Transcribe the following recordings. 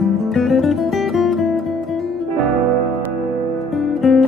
thank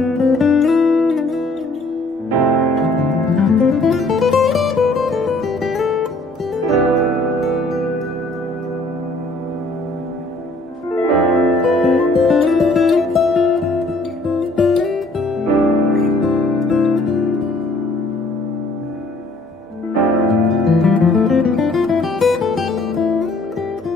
you.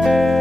Música